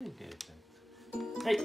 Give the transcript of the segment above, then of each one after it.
It isn't. Hey!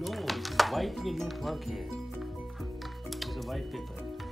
No, white will not work here. It's a white paper.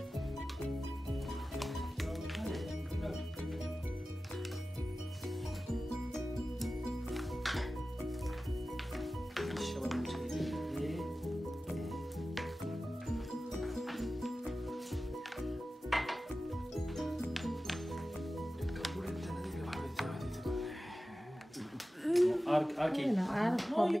ar- know, I.